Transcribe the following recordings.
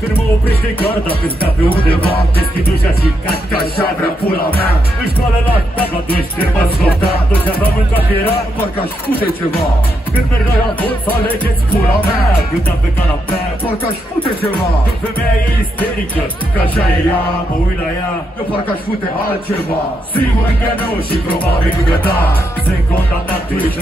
Când mă oprește garda când sta pe undeva Deschid ușa și cad ca așa vrea pula mea. În școală la tabla 12 m-a scoptat Tot ce aveam în cap era Parcă aș pute ceva. Când merg la vot să alegeți pula mea. Când am pe canapea Parcă aș pute ceva. Când femeia e isterică Că așa e ea, mă uit la ea Eu parcă aș pute altceva. Sigur că nu și probabil că da. Sunt condamnat tu ești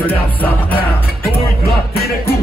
pedeapsa mea Mă uit la tine cu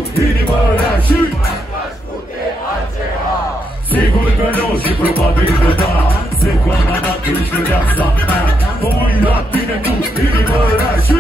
Sigur că nu și probabil că da Sunt condamnat tu ești pedeapsa mea. Mă uit la tine cu inima rea și